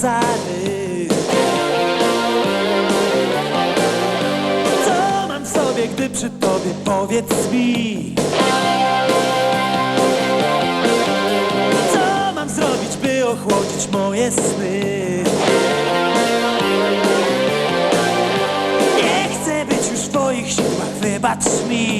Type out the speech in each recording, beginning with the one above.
Co mam w sobie, gdy przy tobie powiedz mi? Co mam zrobić, by ochłodzić moje sny? Nie chcę być już w twoich siłach, wybacz mi.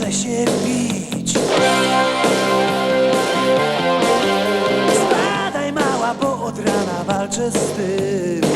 Chce się pić Spadaj mała, bo od rana walczę z tym.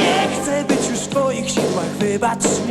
Nie chcę być już w twoich siłach, wybacz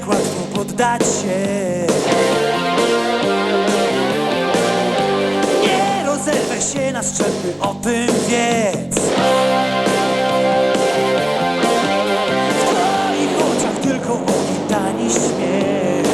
jak łatwo poddać się. Nie rozerwę się na strzępy, o tym wiedz. W twoich oczach tylko ogień, tani śmiech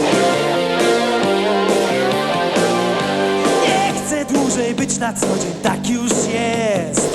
Nie chcę dłużej być na co dzień, tak już jest